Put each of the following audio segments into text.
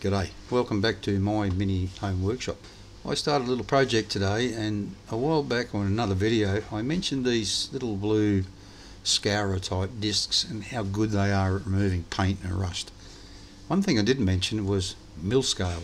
G'day, welcome back to my mini home workshop. I started a little project today and a while back on another video I mentioned these little blue scourer type discs and how good they are at removing paint and rust. One thing I didn't mention was mill scale.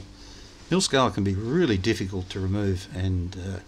Mill scale can be really difficult to remove and uh,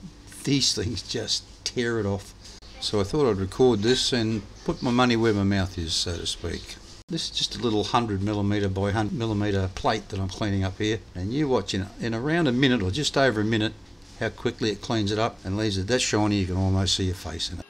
these things just tear it off. So I thought I'd record this and put my money where my mouth is so to speak. This is just a little 100 millimeter by 100 millimeter plate that I'm cleaning up here and you watch in, in around a minute or just over a minute how quickly it cleans it up and leaves it that shiny you can almost see your face in it.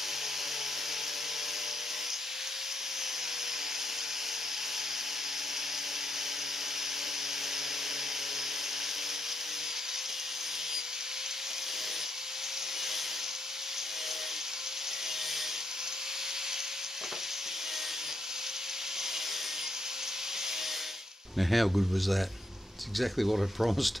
Now how good was that? It's exactly what I promised.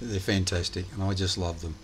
They're fantastic and I just love them.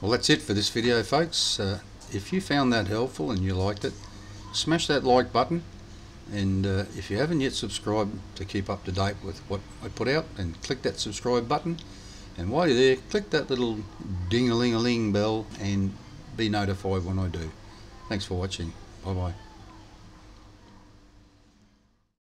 Well that's it for this video folks. Uh, if you found that helpful and you liked it, smash that like button and uh, if you haven't yet subscribed to keep up to date with what I put out then click that subscribe button and while you're there click that little ding-a-ling-a-ling bell and be notified when I do. Thanks for watching. Thôi!